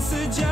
Xin.